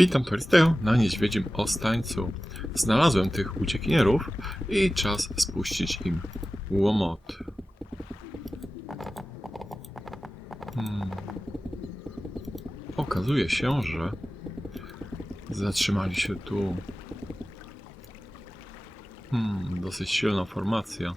Witam Toristeo na niedźwiedzim ostańcu. Znalazłem tych uciekinierów i czas spuścić im łomot. Hmm. Okazuje się, że zatrzymali się tu. Hmm, dosyć silna formacja.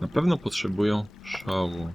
Na pewno potrzebują szału.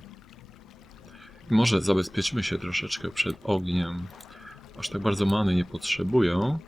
Może zabezpieczymy się troszeczkę przed ogniem. Aż tak bardzo many nie potrzebują.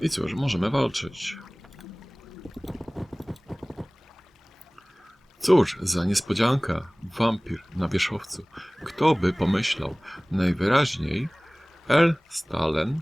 I cóż, możemy walczyć. Cóż, za niespodzianka, wampir na wierzchowcu. Kto by pomyślał? Najwyraźniej El Stalen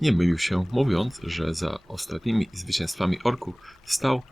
nie mylił się, mówiąc, że za ostatnimi zwycięstwami orków stał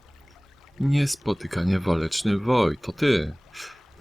niespotykanie waleczny woj. To ty.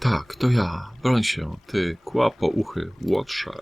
Tak, to ja. Broń się, ty kłapo uchy łotrze.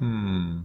Hmm.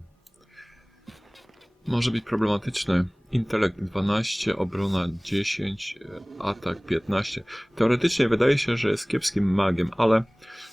Może być problematyczne. Intelekt 12, obrona 10, e, atak 15. Teoretycznie wydaje się, że jest kiepskim magiem, ale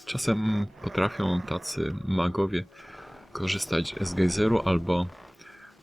czasem potrafią tacy magowie korzystać z gejzeru albo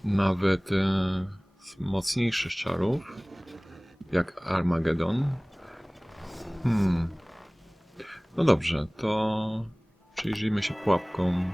nawet e, z mocniejszych czarów jak Armageddon. Hmm. No dobrze, to przyjrzyjmy się pułapkom.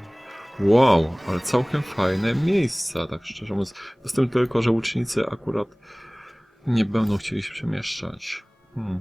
Wow, ale całkiem fajne miejsca, tak szczerze mówiąc. Z tym tylko, że łucznicy akurat nie będą chcieli się przemieszczać. Hmm.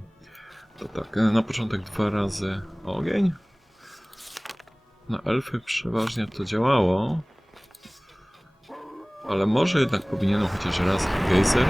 To tak, na początek dwa razy ogień. Na elfy przeważnie to działało. Ale może jednak powinienem chociaż raz gejzer.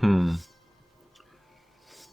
Hmm.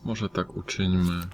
Może tak uczyńmy.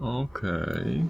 Okej.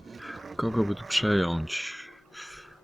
Kogo by tu przejąć?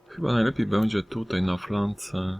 Chyba najlepiej będzie tutaj na flance.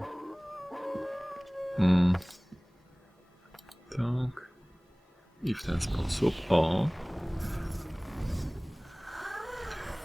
Hmm. Tak. I w ten sposób. O.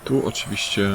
Tu oczywiście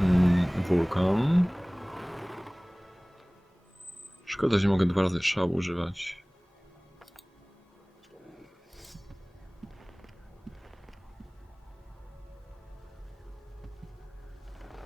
mm, wulkan. Szkoda, że mogę dwa razy szału używać.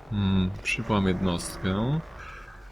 Hmm, przywołam jednostkę.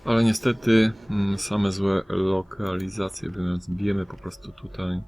Ale niestety mm, same złe lokalizacje, więc bijemy po prostu tutaj.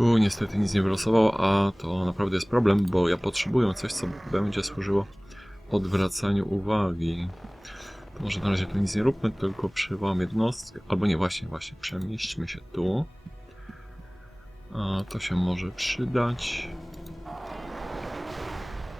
Tu niestety nic nie wylosował, a to naprawdę jest problem, bo ja potrzebuję coś, co będzie służyło odwracaniu uwagi. To może na razie tu nic nie róbmy, tylko przywołam jednostkę. Albo nie, właśnie, właśnie, przemieśćmy się tu. A, to się może przydać.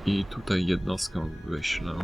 I tutaj jednostkę wyślę.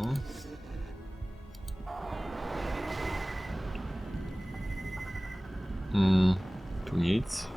Mm, tu nic.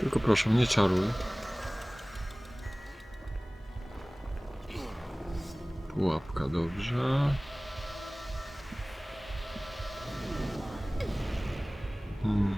Tylko proszę, nie czaruj. Pułapka, dobrze. Hmm.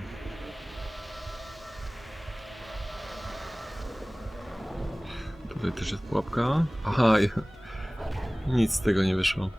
Tutaj też jest pułapka. Aha, nic z tego nie wyszło.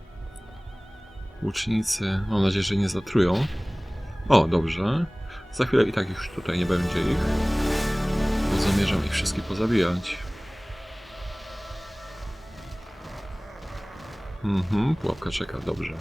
Łucznicy, mam nadzieję, że nie zatrują. O, dobrze. Za chwilę i tak już tutaj nie będzie ich. Zamierzam ich wszystkich pozabijać. Mhm, pułapka czeka, dobrze.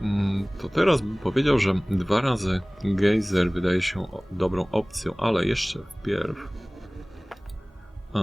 Mm, To teraz bym powiedział, że dwa razy gejzer wydaje się dobrą opcją, ale jeszcze wpierw a,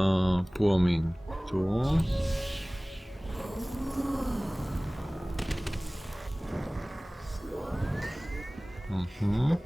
płomień tu. Mhm.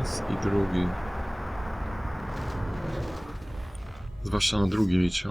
Raz i drugi. Zwłaszcza na drugi liczę.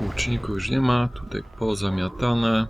Łuczniku już nie ma, tutaj pozamiatane.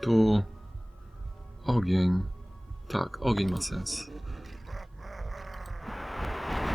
Tu ogień. Tak, ogień ma sens.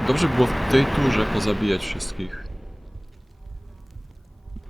Dobrze by było w tej turze pozabijać wszystkich.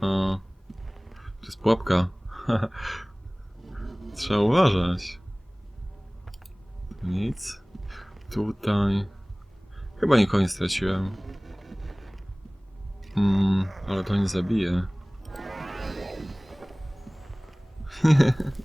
A, to jest pułapka. Trzeba uważać. Nic. Tutaj. Chyba nikogo nie straciłem. Mm, ale to nie zabije.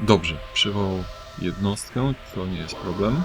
Dobrze, przywołał jednostkę, to nie jest problem.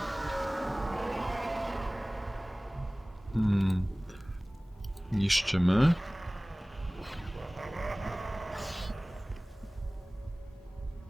Hmm. Niszczymy.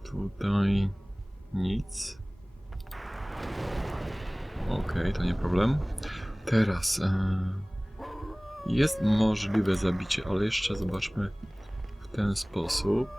Tutaj nic. Okej, to nie problem. Teraz e, jest możliwe zabicie, ale jeszcze zobaczmy w ten sposób.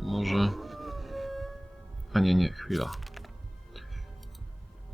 Może. A nie, nie, chwila.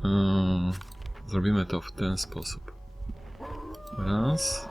Eee, zrobimy to w ten sposób. Raz.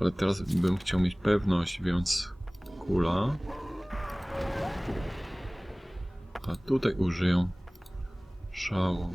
Ale teraz bym chciał mieć pewność, więc kula. A tutaj użyję szału.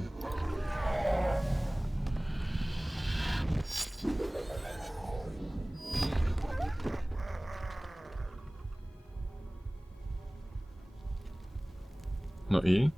No i?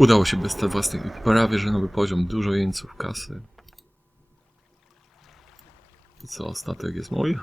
Udało się bez własnych prawie że nowy poziom, dużo jeńców kasy. I co, ostatek jest mój?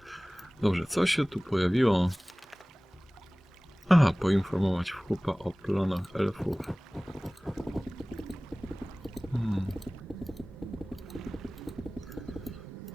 Dobrze, co się tu pojawiło? Aha, poinformować chłopa o planach elfów. Hmm.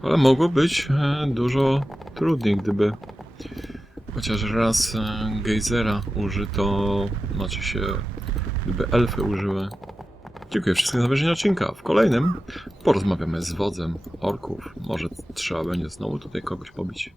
Ale mogło być e, dużo trudniej, gdyby chociaż raz e, gejzera użyto, znaczy się, gdyby elfy użyły. Dziękuję wszystkim za obejrzenie odcinka. W kolejnym porozmawiamy z wodzem orków. Może trzeba będzie znowu tutaj kogoś pobić.